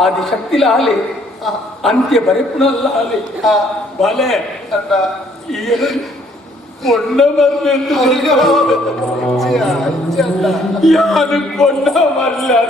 ఆది శక్తి లాలే అంత్య పరిపుణం లాలే భలే ఈయన பொண்ண மருந்து யாரு பொண்ண மல்லா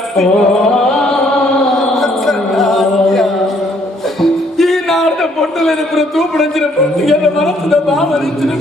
ದುಡಿದೆನೆಂದರೆ ತೂಪುಡಂಚಿನ ಪುರ್ತಿಗೆಲ್ಲ ಮನಸ್ಸಿನ ಭಾವನೆಂಚಿನ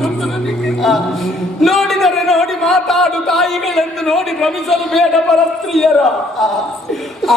ನೋಡಿದರೆ ನೋಡಿ ಮಾತಾಡು ತಾಯಿಗಳೆಂದು ನೋಡಿ ಭ್ರಮಿಸಲು ಬೇಡ ಪರಸ್ತ್ರೀಯರ.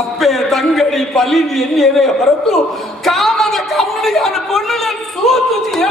ಅಪ್ಪೆ, ತಂಗಡಿ, ಪಲಿನಿ ಎನ್ನಿಯರೇ ಹೊರತು ಕಾಮದ ಕವಣಿಗಾನು ಪೊಣ್ಣುಗಳನ್ನು ಸೂತುಜಿಯ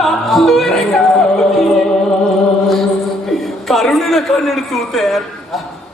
ಕರುಣಿನ ಕಣ್ಣಿಡು ತೂತೆ.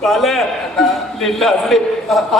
ತಲೆ ನಿನ್ನ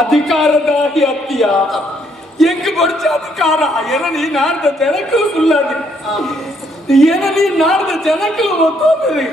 ಅಧಿಕಾರದ ಅತ್ತಿಯ. எங்கு படிச்சாலும் காரா என நீ நார்ந்த தெனக்கு சொல்லாது. என நீ நார்ந்த தெனக்கு ஒத்தோந்தது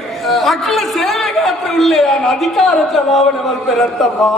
அக்கள சேவை காற்ற உள்ளேயான் அதிகாரத்தை மாவனவர் பெறத்தம்மா.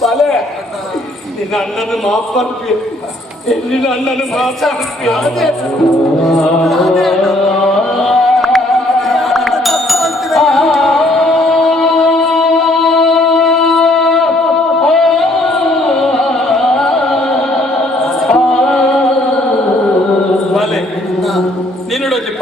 பல. ನಿನ್ನ அண்ணனு ಮಾಪರ್ಪಿ ನಿನ್ನ ಅಣ್ಣನ ಮಾತಾಡ್ತಿ ಅದೇ ಅದೇ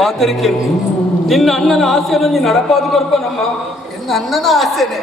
ಮಾತರಿಕೆ ನಿನ್ನ ಅಣ್ಣನ ಆಸೆಯನ್ನು ನೀನು ಅಡಪಾದು ಕೊಡ್ಪ ನಮ್ಮ. ನಿನ್ನ ಅಣ್ಣನ ಆಸೆನೆ?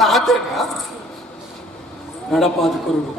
ತಾತನ? ನಡಪಾದು ಕೊರಡು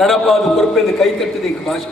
ನಡಪಾದು ಕೊರಪೆಂದು ಕೈ ತಟ್ಟಿದೆ ಈಗ ಭಾಷೆ.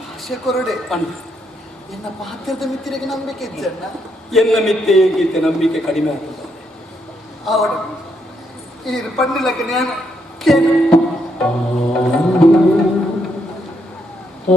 ಭಾಷೆ ಕೊರಡೆ. ಅಣ್ಣ. ಎನ್ನ ಪಾತ್ರದ ಮಿತ್ತಿರಿಗೆ ನಂಬಿಕೆ ಇದ್ದಣ್ಣ ಎನ್ನ ಮಿತ್ತೆ ಗೀತೆ ನಂಬಿಕೆ ಕಡಿಮೆ ಆಗಿದೆ ಅವಳು ಈ ಪಂಡಿಲಕ್ಕೆ ನಾನು ಓ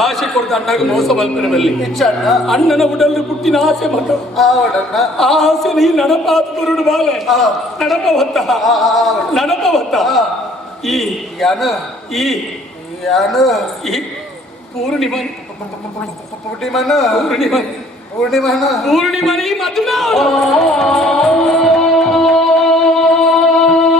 ಭಾಷೆ ಕೊಡ್ತ ಅಣ್ಣಗೆ ಮೋಸ ಇಚ್ಚಣ್ಣ ಅಣ್ಣನ ಉಡಲು ಪುಟ್ಟಿನ ಆಸೆ ಮಗ ಆ ಆಸೆ ನೀ ನಡಪಾದು ಕೊರುಡು ಬಾಲೆ. ನಡಪ ಹೊತ್ತ. ನಡಪ ಹೊತ್ತ. ಈ ಯಾನ? ಈ ಯಾನ? ಈ ಪೂರ್ಣಿಮನ್. ಪೂರ್ಣಿಮನ? ಪೂರ್ಣಿಮನ್. ಪೂರ್ಣಿಮನ? ಪೂರ್ಣಿಮನಿ ಮಧುನ.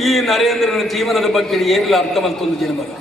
ಈ ನರೇಂದ್ರನ ಜೀವನದ ಬಗ್ಗೆ ಏನಿಲ್ಲ ಅರ್ಥ ಮಲ್ತೊಂದು ಜನ್ಮದ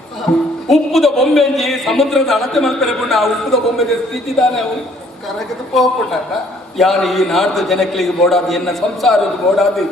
ಉಪ್ಪುದ ಬೊಂಬೆಂಜಿ ಸಮುದ್ರದ ಅಳತೆ ಮಲ್ಪೆರಗೊಂಡು ಆ ಉಪ್ಪುದ ಬೊಂಬೆಗೆ ಸ್ಥಿತಿದಾನೆ ಅವನು. ಕರಗದು ಪೋಪುಟ್ಟಣ್ಣ ಯಾರು ಈ ನಾಡ್ದ ಜನಕ್ಲಿಗೆ ಬೋಡಾದಿ ಎನ್ನ ಸಂಸಾರದ ಬೋಡಾದಿ?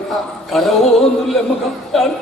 ಕರೋಂದು ಮಗ ಯಾರು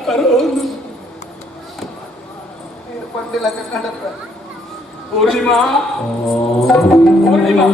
ಪಂಡಿಲ ಕನ್ನಡಪ್ಪ. ಪೂರ್ಣಿಮಾ? ಪೂರ್ಣಿಮಾ?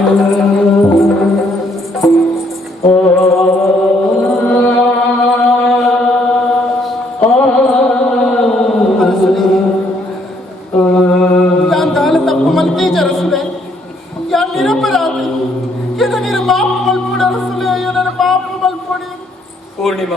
పూర్ణిమ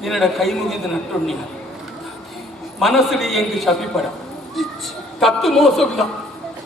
నిన్న కై ముగింది నట్టుణ్ణి ಮನಸ್ಸಿಗೆ ಹೆಂಗೆ ಶಪಿಪಡ ತತ್ತು ಮೋಸಗ್ಲ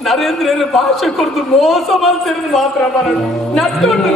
ನರೇಂದ್ರ ಭಾಷೆ ಕುರಿತು ಮೋಸ ಮನಸ್ಸಿನ ಮಾತ್ರ ಬರೋಣ ನಟ್ಟುಂಟು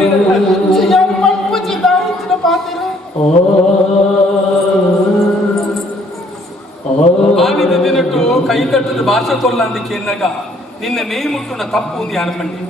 బానిద తినట్టు కై కట్టుదు భాష తొల్లందుకు ఎన్నగా నిన్న మేముంటున్న తప్పు ఉంది అనుకోండి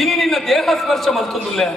ఇది నిన్న దేహ స్పర్శ మలుతుందిలే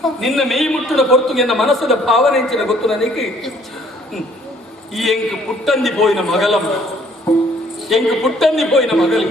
ನಿನ್ನ ದೇಹ ಸ್ಪರ್ಶ ಮಲ್ತೊಂದುಲ್ಲ ನಿನ್ನ ಮೇಯಿ ಮುಟ್ಟುನ ಹೊರತು ಎನ್ನ ಮನಸ್ಸದ ಭಾವನೆ ಇಂಚಿನ ಗೊತ್ತು ನನಗೆ ಹ್ಮ್. ಈ ಎಂಕ್ ಪುಟ್ಟಂದಿ ಪೋಯಿನ ಮಗಲಮ್ಮ ಎಂಕ್ ಪುಟ್ಟಂದಿ ಪೋಯಿನ ಮಗಲಿ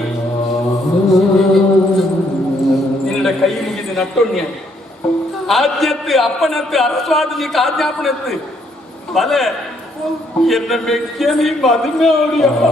ನಿನ್ನ ಕೈ ಮುಗಿದು ನಟ್ಟೊಣ್ಯ ಆದ್ಯತ್ತು ಅಪ್ಪನತ್ತು ಅರಸ್ವಾದ ನೀ ಆಜ್ಞಾಪನತ್ತು ಬಲೆ என்ன மெக்கிய நீ மதுமே ஓடியப்பா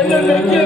என்ன மெக்கிய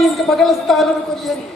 ಇಂಕ ಮಗಳ ಸ್ಥಾನ ಕೊರಿಯರಿ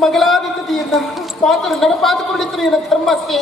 ಮಗಳಾದಿತ್ಯತೆಯನ್ನ ಪಾತ್ರ ನಡಪಾತ ಕುಡಿತನೆಯ ಧರ್ಮಕ್ಕೆ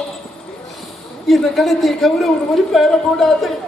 ಇನ್ನ ಮರಿಪಾರ ಬೋಡಾದೆ ಅಲೆ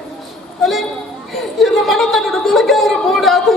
ಇನ್ನ ಮನತನಡು ಬೆಳಗಾರ ಅದು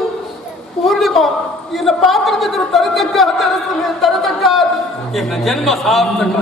ಪೂರ್ಣಿಮಾ ಇನ್ನ ಪಾತ್ರದ ತರತಕ್ಕ ತರಸಲೆ ಎನ್ನ ಜನ್ಮ ಸಾರ್ಥಕ.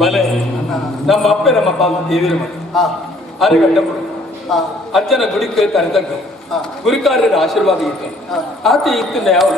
ಬಲೆ ನಮ್ಮ ಅಪ್ಪ ನಮ್ಮ ಪಾಪ ದೇವಿರ ಅರೆಗಡ್ಡ ಅಜ್ಜನ ಗುಡಿ ಕೇಳ್ತಾರೆ ತಗ್ಗ. ಗುರಿಕಾರ್ಯರ ಆಶೀರ್ವಾದ ಇತ್ತು. ಆತ ಇತ್ತಿನ ಯಾವ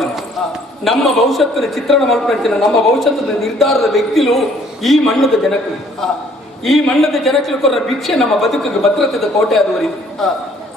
ನಮ್ಮ ಭವಿಷ್ಯತ್ತಿನ ಚಿತ್ರಣ ಮಲ್ಪಂಚಿನ ನಮ್ಮ ಭವಿಷ್ಯತ್ತಿನ ನಿರ್ಧಾರದ ವ್ಯಕ್ತಿಲು ಈ ಮಣ್ಣದ ಜನಕ್ಕೆ ಈ ಮಣ್ಣದ ಜನಕ್ಕೆ ಕೊರ ಭಿಕ್ಷೆ ನಮ್ಮ ಬದುಕಿಗೆ ಭದ್ರತೆದ ಕೋಟೆ ಆದವರಿ ಅಕಲನ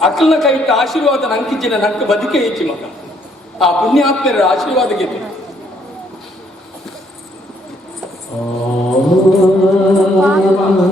ಅಕ್ಕಲ್ನ ಕೈ ಇಟ್ಟ ಆಶೀರ್ವಾದ ನಂಕಿಜಿನ ನಂಕ ಬದುಕೆ ಹೆಚ್ಚಿ ಮಗ. ಆ ಪುಣ್ಯಾತ್ಮರ ಆಶೀರ್ವಾದ ಗೆದ್ದು.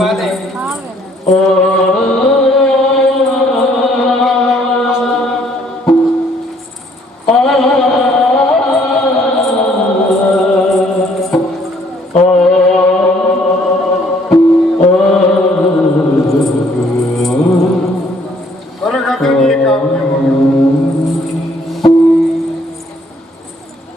ಬಾಲೆ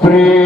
Pre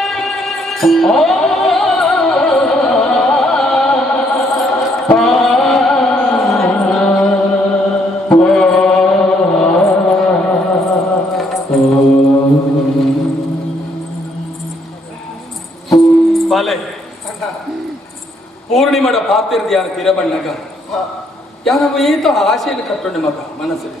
ಏತ ಆಶೆಯನ್ನು ಕಟ್ಟೊಂಡು ಮಗ, ಮನಸ್ಸಲ್ಲಿ.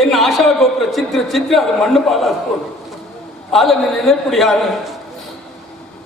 ಎನ್ನ ಆಶಾ ಗೋಪುರ ಚಿತ್ರ ಚಿತ್ರ ಅದು ಮಣ್ಣು ಪಾಲಾಸ್ಕೊಂಡು ಹಾಲನ್ನು ನೆನೆಪುಡಿ ಹಾಲು.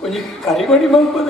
ಒಂಜಿ ಕರಿಮಣಿ ಬಂಪದ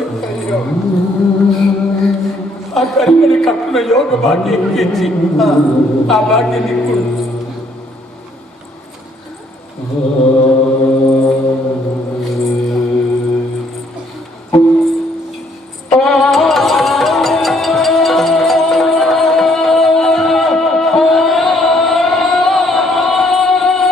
ಆ ಕರಿಮಣಿ ಕಟ್ಟಿನ ಯೋಗ ಭಾಗ್ಯ ಹೆಚ್ಚಿ ಆ ಭಾಗ್ಯ ನಿಂತ್ಕೊಂಡು ಅವಸ್ಥೆಯನ್ನ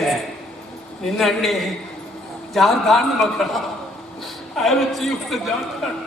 ಭಲೆ ನಿನ್ನ ಅಣ್ಣಿ ಜಾರ್ದಾನ್ ಮಕ್ಕಳ. ಅಯಲು ಜೀವನ ಜಾರ್ ದಾಂಡ್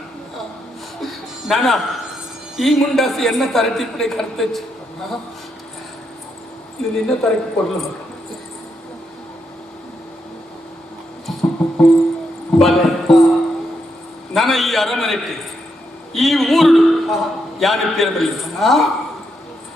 ನಾನ ಈ ಮುಂಡಾಸಿ ಎನ್ನ ತರಟಿಪ್ಪಡೆ ನೀನು ನಿನ್ನ ತರಕ್ಕೆ ಕೊಡ್ಲು ಬಲೆ. ನನ್ನ ಈ ಅರಮನೆಟ್ಟಿ ಈ ಊರು ಯಾನು ಪೇರಬಲ್ಲಿ.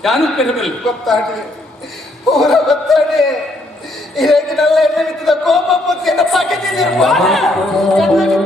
ಯಾನು ಪೇರಬಲ್ಲಿ? ಗೊತ್ತಾಡಿ ಊರ ಗೊತ್ತಾಡಿ ಇದಕ್ಕೆಲ್ಲ ಎಣ್ಣೆ ಬಿತ್ತಿದ? ಕೋಪ ಬುದ್ಧಿಯನ್ನು ತಿದ್ದಿಬಾಲೆ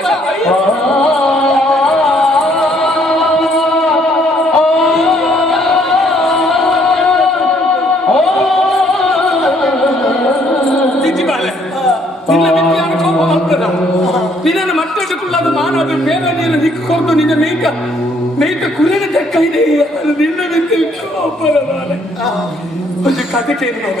ಒಂದು ಕತೆ ಕೇಳಿದಾಗ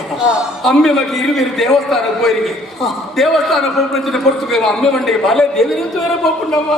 ಅಮ್ಮೆ ಮಗ ಇರುವಿರು ದೇವಸ್ಥಾನ ಹೋರಿಗೆ ದೇವಸ್ಥಾನ ಪೋಪಂಚಿನ ಪೊರ್ತುಗೆ ಅಮ್ಮೆ ಮಂಡೆಗೆ ಬಾಲೆ ದೇವರಂತೂ ಬೇರೆ ಹೋಗ್ಬಿಟ್ಟಮ್ಮ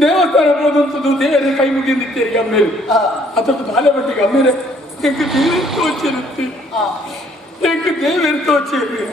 ದೇವಸ್ಥಾನ ಹೋದಂಥದ್ದು ದೇವರ ಕೈ ಮುಗಿದಿತ್ತೇರಿ ಅಮ್ಮೇಲೆ ಅದೊಂದು ಬಾಲೆ ಮಟ್ಟಿಗೆ ಅಮ್ಮೇಲೆ ಎಂಗೆ ದೇವರು ತೋಚಿರುತ್ತೆ ಎಂಗೆ ದೇವರು ತೋಚಿರಿ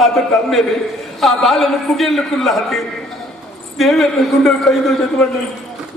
ಅದಕ್ಕೆ ಅಮ್ಮೇಲೆ ಆ ಬಾಲನ ಕುಗಿಯಲು ಕುಲ್ಲ ಹಾಕಿ ದೇವರನ್ನ ಕೊಂಡು ಕೈದು ಜೊತೆ ಮಾಡಿ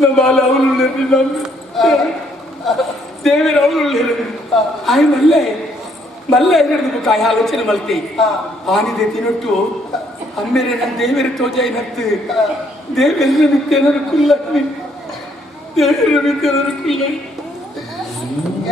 ನಮ್ಮ ಬಾಲ ಅವನು ನಮ್ಮ ದೇವರ ಅವಳು ಆಯ್ ಮಲ್ಲೆ. ಮಲ್ಲೆ ಹಿಡಿದು ಕಾಯಿ ಆಲೋಚನೆ ಮಲ್ತಿ? ಆನಿದೆ ತಿನ್ನುಟ್ಟು ಅಮ್ಮೇಲೆ ನನ್ನ ದೇವರ ತೋಜೈ ನತ್ತು. ದೇವರ ನಿತ್ಯನ ಕುಲ್ಲ ದೇವರ ನಿತ್ಯನ ಕುಲ್ಲ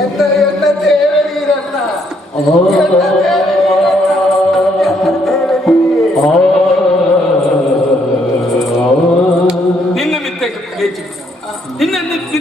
ಎಂತ ಎಂತ ದೇವರೀರನ್ನ ಎಂತ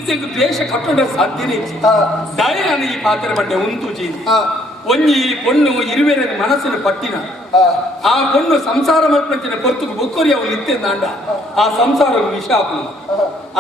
ನಿನಗೆ ದ್ವೇಷ ಕಟ್ಟಡ ಸಾಧ್ಯನೇ. ಹಾ. ದಾಯಿ ನಾನು ಈ ಪಾತ್ರೆ ಬಂಡೆ ಉಂತು ಜೀವಿ ಒಂಜಿ ಪೊಣ್ಣು ಇರುವೆರ ಮನಸ್ಸಿನ ಪಟ್ಟಿನ ಆ ಪೊಣ್ಣು ಸಂಸಾರ ಮಲ್ಪಂಚಿನ ಪೊರ್ತುಕು ಬುಕ್ಕರಿ ಅವಳು ಇತ್ತೆಂದಾಂಡ ಆ ಸಂಸಾರ ವಿಷ ಹಾಕು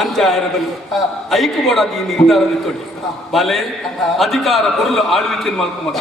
ಅಂಚೆ ಆಯರ ಬಲ್ಲಿ ಹಾ. ಐಕು ಬೋಡ ಈ ನಿರ್ಧಾರ ನಿತ್ತೊಡಿ ಬಲೆ ಅಧಿಕಾರ ಪೊರುಳು ಆಳ್ವಿಕೆ ಮಲ್ಕು ಮಗ.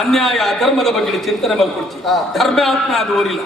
ಅನ್ಯಾಯ ಅಧರ್ಮದ ಬಗ್ಗೆ ಚಿಂತನೆ ಮಲ್ಕೊಡ್ಚಿ. ಧರ್ಮಾತ್ಮ ಅದು ಓರಿಲ್ಲ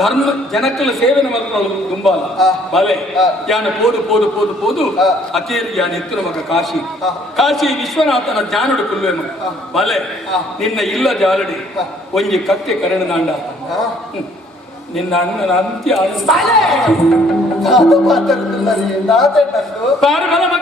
ಧರ್ಮ ಜನಕ್ಕಲ ಸೇವೆನ ಮಲ್ಕೊಳ್ಳೋದು ತುಂಬಾಲ ಬಲೆ. ಯಾನ ಪೋದು ಪೋದು ಪೋದು ಪೋದು. ಅಕೇರಿ ಯಾನ ಎತ್ತುನ ಮಗ ಕಾಶಿ ಕಾಶಿ ವಿಶ್ವನಾಥನ ಜ್ಞಾನಡು ಕುಲ್ವೆ ಮಗ ಬಲೆ. ನಿನ್ನ ಇಲ್ಲ ಜಾಲಡಿ. ಒಂಜಿ ಕತ್ತೆ ಕರಣದಾಂಡ ಹಾ. ನಿನ್ನ ಅಣ್ಣನ ಅಂತ್ಯ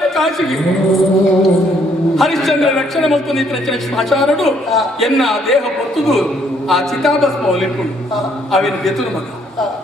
ಕಾಶಿಗೆ. ಹರಿಶ್ಚಂದ್ರ ರಕ್ಷಣೆ ಮತ್ತು ನಿಂತ ರಚನೆ ಶ್ಮಶಾನಡು ಹಾ. ಎನ್ನ ದೇಹ ಪೊತ್ತುದು ಆ ಚಿತಾಭಸ್ಮ ಒಲಿಟ್ಕೊಂಡು ಹಾ. ಅವಿನ ಬೆತುರು ಮಗ.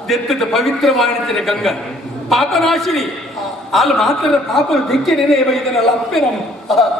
ದೆತ್ತದ ಪವಿತ್ರ ವಾಣಿಜ್ಯ ಗಂಗ. ಪಾಪನಾಶಿನಿ. ಅಲ್ಲಿ ಮಾತ್ರ ಪಾಪನ ದಿಕ್ಕೆ ನೆನೆ ಇದನ್ನೆಲ್ಲ ಅಪ್ಪೆ ನಮ್ಮ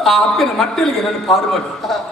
ಆ ಅಪ್ಪಿನ ಮಟ್ಟಲಿಗೆ ನನ್ನ ಪಾಡು ಮಗ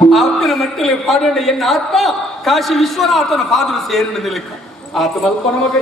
ಆ ಅಪ್ಪಿನ ಮಟ್ಟಲಿಗೆ ಪಾಡೋಣ ಎನ್ನ ಆತ್ಮ ಕಾಶಿ ವಿಶ್ವನಾಥನ ಪಾದಲು ಸೇರಿನ ನಿಲಕ ಆತ ಮಲ್ಪನ ಮಗ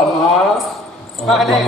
ಅಮ್ಮ ಮಗನೇ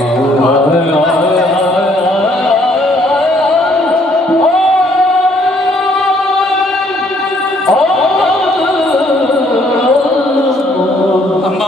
ಅಮ್ಮ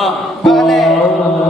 ಮಗನೇ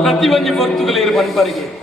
ಪ್ರತಿ ಒಂಜಿ ಪೊರ್ತುಗಲೇರು ಪಂಪರಿಗೆ ಹಾ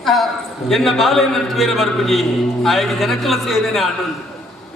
ಎನ್ನ ಬಾಲೆಯನ್ನು ಬೇರೆ ಬರ್ಪುಜಿ ಆಯ್ಕೆ ಜನಕಲ ಸೇವೆನೆ ಆಡುಂಡು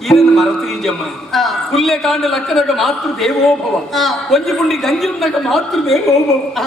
ಈರನ್ನು ಮರತು ಈ ಜಮ್ಮ ಹಾ. ಹುಲ್ಲೆ ಕಾಂಡ ಲಕ್ಕದಾಗ ಮಾತೃ ದೇವೋಭವ ಹಾ. ಒಂಜಿ ಪುಂಡಿ ಗಂಜಿ ಉಂಡಾಗ ಮಾತೃ ದೇವೋಭವ ಹಾ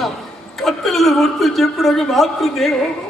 ಕತ್ತಲದ ಹೊರತು ಚೆಪ್ಪುಡಾಗ ಮಾತೃ ದೇವೋಭವ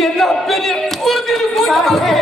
ಎನ್ನ ಅಪ್ಪನೇ ಕೂರ್ತಿರು ಸಾಕೆ.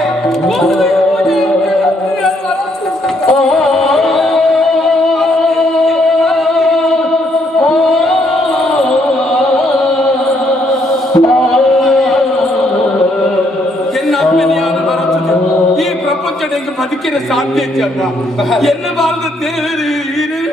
ಬದುಕಿನ ಸಾಧ್ಯ ಈರನ್ನು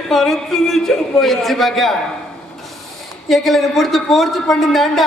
ಮರುತ್ತದೆ ಜಮ್ಮ ಇಜ್ಜಿ ಮಗ ಏಕಲೆನ ಪುರ್ತು ಪೋರ್ಚು ಪಂಡಿನ ಅಂಡ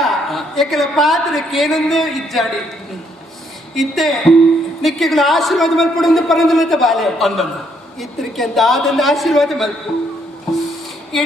ಏಕಲ ಪಾತ್ರಕ್ಕೆ ಏನಂದು ಇಜ್ಜಾಡಿ ಇತ್ತೆ ನಿಕ್ಕೆಗಳು ಆಶೀರ್ವಾದ ಮಲ್ಪಡೊಂದು ಪರಂದಲತ ಬಾಲೆ. ಅಂದಮ್ಮ ಇತ್ತರಿಕೆ ಆದನ್ನ ಆಶೀರ್ವಾದ ಮಲ್ಪು. ಈ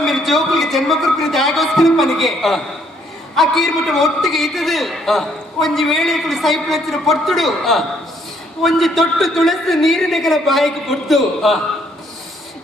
ಮೇಲೆ ಜೋಕುಲಿಗೆ ಜನ್ಮ ಕೊರ್ಪಿನ ದಾಗೋಸ್ಕರ ಪನಿಗೆ. ಆ, ಕೀರ್ಮುಟ್ಟ ಒಟ್ಟಿಗೆ ಇದ್ದದು ಆ, ಒಂಜಿ ತೊಟ್ಟು ತುಳಸಿ ನೀರಿನಗೆಲ ಬಾಯಿಗೆ ಆ.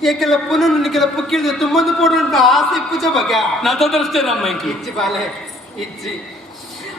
ಏಕೆಲ್ಲ ಪುನಃ ನಿಗೆಲ್ಲ ಪುಕ್ಕಿಳಿದು ತುಂಬೊಂದು ಪೋಡು ಆಸೆ ಪೂಜೆ ಬಗ. ನಾ ತೋರಿಸ್ತೇನೆ ಅಮ್ಮ ಇಂಕಿ ಇಜ್ಜಿ ಬಾಲೆ ಇಚ್ಚಿ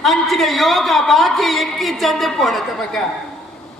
ಅಂಚಿನ ಯೋಗ ಬಾಕಿ ಎಕ್ಕಿ ಚಂದ ಪೋಣತ ಮಗ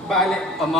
ಬಾಲೆ. ಅಮ್ಮ.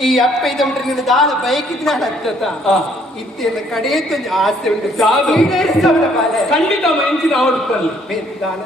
ಈ ಅಪ್ಪ ಇದ ಉಂಟು ನಿನ್ನ ದಾಲ ಬೈಕ್ ಇದ್ರೆ ಹತ್ತತ. ಆ. ಇತ್ತೇನ ಕಡೆ ತಂಜ ಆಸೆ ಉಂಟು? ಈಡೇರಿಸೋಣ ಬಾಲೆ. ಖಂಡಿತ ಅಮ್ಮ ಇಂಚಿನ ಅವಳು ಬರಲಿ ಬೇರೆ ದಾನ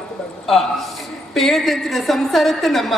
ಪೇದಂಚಿನ ಸಂಸಾರತ್ತೆ ನಮ್ಮ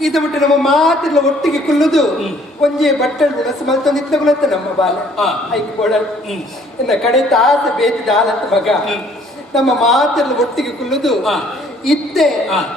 ಇದು ಬಿಟ್ಟು ನಮ್ಮ ಮಾತೆಲ್ಲ ಒಟ್ಟಿಗೆ ಕುಲ್ಲುದು. ಒಂಜೆ ಬಟ್ಟಲ್ ಉಣಸ ಮಲ್ತೊಂದಿತ್ತ ಕುಲತ್ತ ನಮ್ಮ ಬಾಲೆ. ಐಕ್ ಎಲ್ಲ ಇನ್ನ ಕಡೆ ತಾಸ ಬೇತಿದ ಆಲತ್ತ ಮಗ. ನಮ್ಮ ಮಾತೆಲ್ಲ ಒಟ್ಟಿಗೆ ಕುಲ್ಲುದು. ಇತ್ತೆ.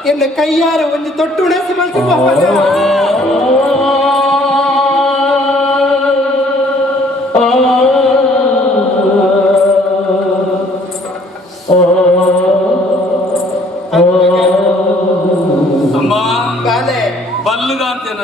ಎಲ್ಲ ಕೈಯಾರ ಒಂದು ತೊಟ್ಟು ಉಣಸ ಮಲ್ತ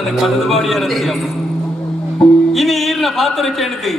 ಅದು ಕಳೆದ ಬಾಡಿ ಏನಂತೀಯ ಇನ್ನು ಈರಿನ ಪಾತ್ರಕ್ಕೆ ಹೇಳಿದೆ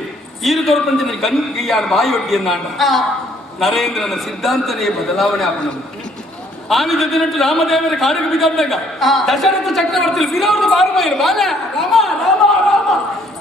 ಈರು ತೋರ್ಪಂಚಿನ ಕಣ್ಣಿಗೆ ಯಾರ ಬಾಯಿ ಒಟ್ಟಿಯನ್ನಾಟ ನರೇಂದ್ರನ ಸಿದ್ಧಾಂತನೇ ಬದಲಾವಣೆ ಆಪಣ ಆನೆ ಜೊತೆನಟ್ಟು ರಾಮದೇವರ ಕಾಡಿಗೆ ಬಿದ್ದಾಗ ದಶರಥ ಚಕ್ರವರ್ತಿ ಸಿರವ್ರದ ಬಾರಬೈರು ಬಾಲ ರಾಮ ರಾಮ ರಾಮ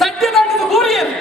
ತಟ್ಟೆ ದಾಟಿದ ಬೂರಿಯರು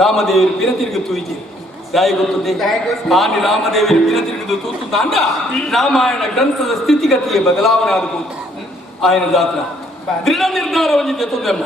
ರಾಮದೇವರು ಪಿರ ತಿರುಗಿ ತೂಯಿತು ದಾಯಿ ಗೊತ್ತದೆ ಆನೆ ರಾಮದೇವರು ಪಿರ ತಿರುಗಿದು ತೂತು ತಾಂಡ ರಾಮಾಯಣ ಗ್ರಂಥದ ಸ್ಥಿತಿಗತಿಯ ಬದಲಾವಣೆ ಆಗಬಹುದು ಆಯನ ಜಾತ್ರ ದೃಢ ನಿರ್ಧಾರ ಹೊಂದಿದ್ದೆ ತೊಂದೆಮ್ಮ.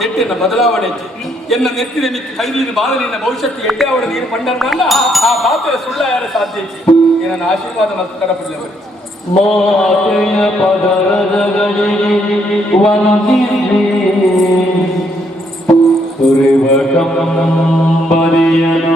ನೆಟ್ಟಿನ ಬದಲಾವಣೆ ಇತ್ತು. ಎನ್ನ ನೆತ್ತಿನ ಮಿತ್ತು ಕೈಲಿನ ನಿನ್ನ ಭವಿಷ್ಯಕ್ಕೆ ಎಡ್ಡೆ ಅವರ ನೀರು ಪಂಡಲ್ಲ ಆ ಪಾತ್ರ ಸುಳ್ಳ ಯಾರ ಸಾಧ್ಯ ಇತ್ತು ನನ್ನ ಆಶೀರ್ವಾದ ಮತ್ತು ಕಡಪಡಲಿ ಮಾತೆಯ ಪದರದಗಳಿಗೆ ವಂದಿಸಿ. ಸುರಿವ ಕಂಬರಿಯನು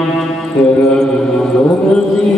ತೆರಳುಗೊಳಿಸಿ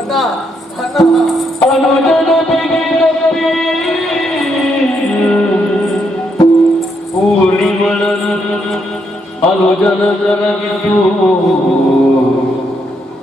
ಅಣ್ಣ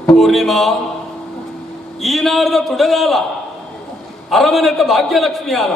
ಪೂರ್ಣಿಮಾ ಈನಾಡದ ತುಡದಾಲ ಅರಮನೆತ ಭಾಗ್ಯಲಕ್ಷ್ಮಿ ಆಲ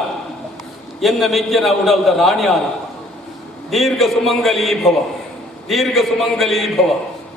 ಎನ್ನ ಮೆಜ್ಜನ ಉಡಲ್ದ ರಾಣಿ ಆಲ ದೀರ್ಘ ಸುಮಂಗಲಿ ಭವ ದೀರ್ಘ ಸುಮಂಗಲಿ ಭವ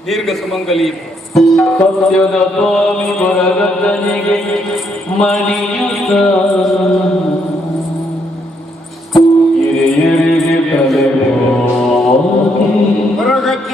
ದೀರ್ಘ ಸುಮಂಗಲಿ ಭವ. ಸತ್ಯದ ಸ್ವಾಮಿ ಬರಗತನಿಗೆ ಮಣಿಯುತ್ತ.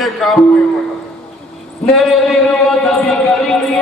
के काम में होना मेरे दिलों का सभी करेंगे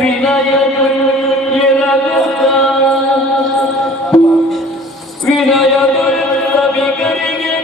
बिना ये लगता बिना सभी करेंगे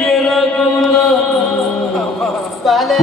ये लगता पाले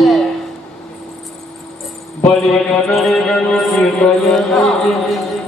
बड़े कनड़े नरे।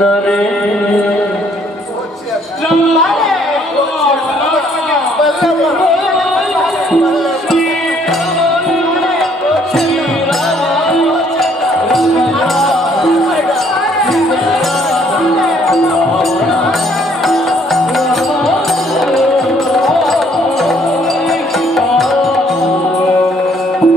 नरे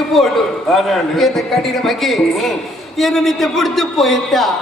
పడుతూ పోడు అవునండి. ఈత కఠిన మగి ఈయన నిత్య పుడుతూ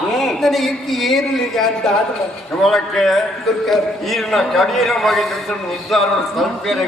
ಹ್ಮ್. ನನಗೆ ಏರಲಿ ಅಂತ ಆದ್ರೆ ಕಮಲಕ್ಕೆ ದುರ್ಗಾರು ಈ ನನ್ನ ಕಡಿಯ ಮಗ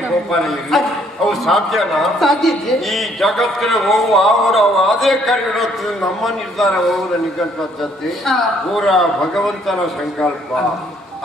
ಗೋಪಾಲ ಇರ್ಲಿ. ಅವು ಸಾಧ್ಯನಾ ಸಾಧ್ಯ ಇದೆ. ಈ ಜಗತ್ತಿನ ಹೋವು ಅವರು ಅದೇ ಕರೆಗಿಡುತ್ತೆ ನಮ್ಮ ನಿರ್ಧಾರ ಹೋವು ನನಗಂತದ್ದು ಹಾ. ಪೂರ ಭಗವಂತನ ಸಂಕಲ್ಪ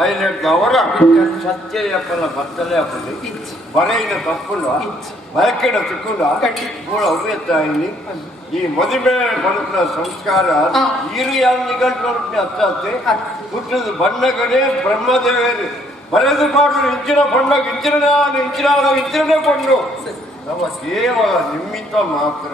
ಐದೆಟ್ಟು ಅವರ ಸತ್ಯ ಅಪ್ಪನ ಬತ್ತಲೇ ಅಪ್ಪಲಿ ಬರೆಯಿನ ತಪ್ಪುಲ್ಲ ಬಯಕೆಡ ತಿಕ್ಕುಲ್ಲ ಪೂರ ಅವ್ಯತ್ತಾಯಿನಿ ಈ ಮದುವೆ ಬದುಕಿನ ಸಂಸ್ಕಾರ ಹಾ. ಹಿರಿಯ ನಿಘಂಟು ಅರ್ಥಾತೆ ಹುಟ್ಟಿದ ಬಣ್ಣಗಳೇ ಬ್ರಹ್ಮದೇವೇರಿ. ಬರೆದು ಪಾಡು ಇಂಚಿನ ಬಣ್ಣ ಇಂಚಿನ ಇಂಚಿನ ಇಂಚಿನ ಬಣ್ಣು. ನಮ್ಮ ಕೇವಲ ನಿಮಿತ್ತ ಮಾತ್ರ.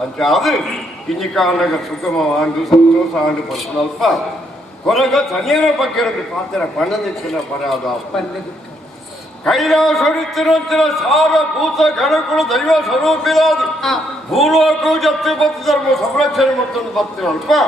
ಅಂತ ಅದು ಇನಿ ಕಾರಣಗ ಸುಗಮವಾಗಿ ಸಂತೋಷ ಆಗಿ ಸ್ವಲ್ಪ ಕೊರಗ ತನಿಯರ ಬಗ್ಗೆ ಪಾತ್ರ ಬಣ್ಣದಿಕ್ಕಿನ ಬರಾದ ಕೈಲಾಸೊಡಿತಿರಂತಿನ ಸಾರ ಭೂತ ಗಣಗಳು ದೈವ ಸ್ವರೂಪಿದಾದ. ಭೂಲೋಕವು ಜಪ್ತಿ ಬತ್ತು ಧರ್ಮ ಸಂರಕ್ಷಣೆ ಮತ್ತೊಂದು ಹಾ.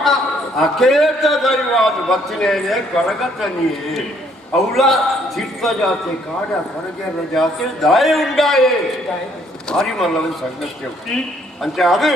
ಅಕೇತ ದೈವಾದ ಬತ್ತಿನೇನೆ ಕೊರಗ ತನಿಯೇ ಅವಳ ಚಿತ್ತ ಜಾತಿ ಕಾಡ ಕೊರಗೆರ ಜಾತಿ ದಾಯ ಉಂಡಾಯೇ. ಭಾರಿ ಮಲ್ಲದ ಸಂಗತಿ ಅಂತೆ ಅದು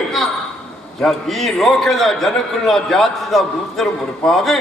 ಈ ಲೋಕದ ಜನಕುಲ ಜಾತಿದ ಗುರುತರು ಮುಡುಪಾಗಿ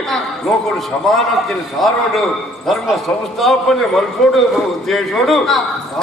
ಲೋಕರು ಸಮಾನತೆಯನ್ನು ಸಾರೋಡು ಧರ್ಮ ಸಂಸ್ಥಾಪನೆ ಮಲ್ಪೋಡು ಉದ್ದೇಶೋಡು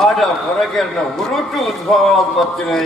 ಆಡ ಹೊರಗೆರ್ನ ಉರುಟು ಉದ್ಭವ ಬರ್ತೀನಿ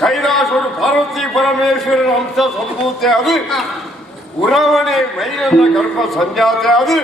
ಕೈಲಾಸೋಡು ಪಾರ್ವತಿ ಪರಮೇಶ್ವರನ ಅಂಶ ಸಂಭೂತೆ ಅದು. ಉರವಣೆ ಮೈಯನ್ನ ಗರ್ಭ ಸಂಜಾತ ಅದು.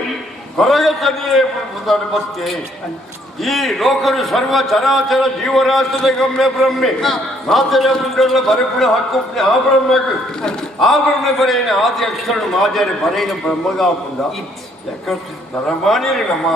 ಹೊರಗೆ ತನಿಯೇ ಭಕ್ತಿ ಈ ಲೋಕರು ಸರ್ವ ಚರಾಚರ ಜೀವರಾಶದ ಗಮ್ಯ ಬ್ರಹ್ಮೆ. ಮಾತೆಯ ಮುಂಡೆಲ್ಲ ಬರಗುಣ ಹಕ್ಕು ಆ ಬ್ರಹ್ಮಕ್ಕೆ ಆ ಬ್ರಹ್ಮ ಬರೆಯನೆ ಆದಿ ಅಕ್ಷರಣ ಮಾಜೇನೆ ಬರೆಯನ ಬ್ರಹ್ಮಗಾ ಪುಂಡ ಯಾಕಂದ್ರೆ ನರಮಾಣಿರಿ ನಮ್ಮ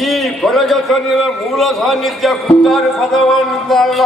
ಈ ಕೊರಗತನಿನ ಮೂಲ ಸಾನ್ನಿಧ್ಯ ಕುಂತಾರು ಪದವನ್ನಿದ್ದಲ್ಲ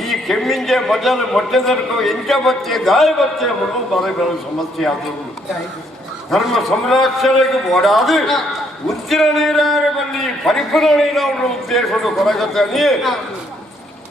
ಈ ಕೆಮ್ಮಿಂಜೆ ಮೊದಲು ಮೊಟ್ಟೆದರ್ಕು ಎಂಜ ಬತ್ತೆ ಗಾಯ ಬತ್ತೆ ಮುಳು ಬರಗಳ ಸಮಸ್ಯೆ ಆದರೂ ಧರ್ಮ ಸಂರಕ್ಷಣೆಗೆ ಓಡಾದು ಉತ್ತಿರ ನೀರಾರ ಬಲ್ಲಿ ಪರಿಪೂರ್ಣ ನೀರಾವರ ಉದ್ದೇಶದ ಕೊರಗತನಿ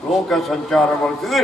ಲೋಕ ಸಂಚಾರ ಸಂಚಾರಗೊಳಿಸಿದೆ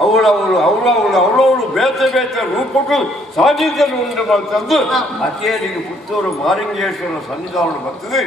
ಅವಳವಳು ಅವಳವಳು ಅವಳವಳು ಬೇತೆ ಬೇತೆ ರೂಪಕ್ಕೂ ಸಾನ್ನಿಧ್ಯನು ಉಂಟು ಬಂತಂದು ಅತಿಯರಿಗೆ ಪುತ್ತೂರು ಮಾರಿಂಗೇಶ್ವರ ಸನ್ನಿಧಾನ ಬರ್ತದೆ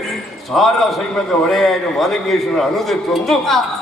ಸಾರ ಸೈನ್ಯದ ಒಡೆಯನ್ನು ಮಾಲಿಂಗೇಶ್ವರ ಅನುದಿತ್ತೊಂದು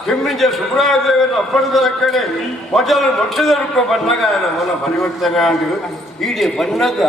ಕೆಮ್ಮಿಂಜ ಸುಬ್ರಹ್ಮದೇವನ ಅಪ್ಪಣದ ಕಡೆ ಮೊದಲು ಮೊಟ್ಟದ ರೂಪ ಬಂದಾಗ ನನ್ನ ಪರಿವರ್ತನೆ ಆಗಿವೆ ಇಡೀ ಬಣ್ಣದ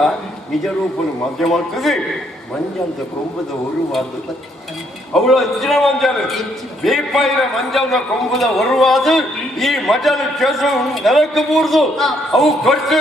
ನಿಜ ರೂಪನು ಮಧ್ಯ ಮಾಡ್ತದೆ ಮಂಜಂತ ಕೊಂಬದ ಒರು ಮಾತು ಒರುವಾದ ಅವಳ ಇಂಚಿನ ಮಂಜಲು ಬೇಪಾಯಿನ ಮಂಜನ ಕೊಂಬದ ಒರುವಾದ ಈ ಮಜಲು ಕೆಸು ನೆಲಕ್ಕೆ ಮೂರ್ದು ಅವು ಕಟ್ಟು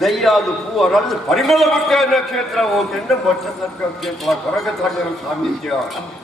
ದಯ್ಯಾದು ಪೂವರಲ್ಲಿ ಪರಿಮಳ ಮಟ್ಟ ನಕ್ಷತ್ರ ಹೋಗ್ಕೊಂಡು ಮೊಟ್ಟ ತಕ್ಕ ಕ್ಷೇತ್ರ ಕೊರಗ ತಣ್ಣೀರು ಸಾನ್ನಿಧ್ಯ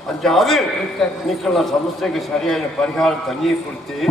ಅಂತ ಅದು ನಿಕ್ಕಳ ಸಮಸ್ಯೆಗೆ ಸರಿಯಾದ ಪರಿಹಾರ ತನ್ನಿ ಕೊಡ್ತೀವಿ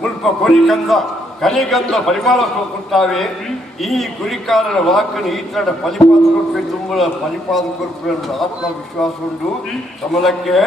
ಮುಲ್ಪ ಕೊರಿಕಂದ ಕಲಿಗಂಧ ಪರಿಮಳ ಕೊಟ್ಟಾವೆ ಈ ಗುರಿಕಾರರ ವಾಕನ ಈತನ ಫಲಿಪಾದಕರು ತುಂಬಳ ಆತ್ಮವಿಶ್ವಾಸ ಆತ್ಮವಿಶ್ವಾಸಗೊಂಡು ಕಮಲಕ್ಕೆ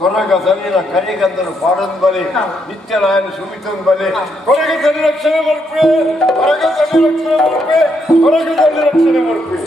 ಕೊರಗ ಸರಿನ ಕರೆಗಂದರು ಪಾಡನ್ ಬಲೆ ನಿತ್ಯ ರಾಯನ ಸುಮಿತನ್ ಬಲೆ ಕೊರಗ ತಲೆ ರಕ್ಷಣೆ ಬರ್ಪೆ ಕೊರಗ ತಲೆ ರಕ್ಷಣೆ ಬರ್ಪೆ ಕೊರಗ ತಲೆ ರಕ್ಷಣೆ ಬರ್ಪೆ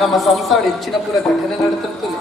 ನಮ್ಮ ಸಂಸಾರ ಹೆಚ್ಚಿನ ಪೂರ ಘಟನೆ ನಡೀತಿರ್ತದೆ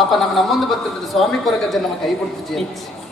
ಅಪ್ಪ ನಮ್ಮ ನಮ್ಮೊಂದು ಬರ್ತಿರ್ತದೆ ಸ್ವಾಮಿ ಕೊರಗ ಜನ ಕೈ ಬಿಡ್ತಿದ್ದೆ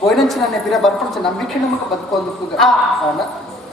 ಹೋಯ್ನಂಚಿನ ಬಿರ ಬರ್ಪಡ್ಚ ನಂಬಿಕೆ ನಮಗೆ ಬದುಕೊಂದು ಕೂಡ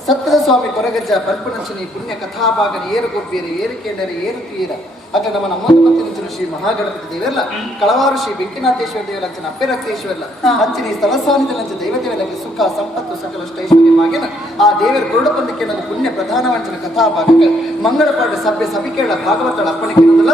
ಸತ್ಯದ ಸ್ವಾಮಿ ಕೊರಗಜ್ಜ ಪಲ್ಪನಂಚನಿ ಪುಣ್ಯ ಕಥಾಭಾಗ ಏರು ಕೊಬ್ಬೀರಿ ಏರು ಕೇಂದ್ರ ಏರು ತೀರ. ಅಥವಾ ನಮ್ಮ ನಮ್ಮ ಮತ್ತಿನ ಶ್ರೀ ಮಹಾಗಣಪತಿ ದೇವರಲ್ಲ. ಕಳವಾರು ಶ್ರೀ ವೆಂಕಟನಾಥೇಶ್ವರ ದೇವಲಂಚನ ಅಪ್ಪೆರಕ್ತೇಶ್ವರಲ್ಲ ಅಂಚನೆ ಸ್ಥಳಸ್ಥಾನದ ಲಂಚ ದೈವದೇವಲಕ್ಕೆ ಸುಖ, ಸಂಪತ್ತು, ಸಕಲ ಐಶ್ವರ್ಯವಾಗಿನ ಆ ದೇವರ ಗರುಡ ಬಂದಕ್ಕೆ ನನ್ನ ಪುಣ್ಯ ಪ್ರಧಾನವಂಚನ ಕಥಾಭಾಗಕ್ಕೆ. ಮಂಗಳ ಪಾಠ ಸಭ್ಯ ಸಭಿಕೆಗಳ ಭಾಗವತಳ ಅಪ್ಪಣೆ ಕೇಳುವುದಲ್ಲ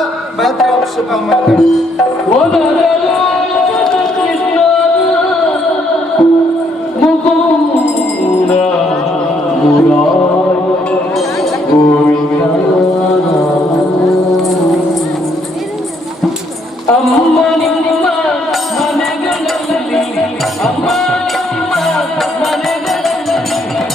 ಶುಭ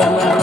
ಮಂಗಳ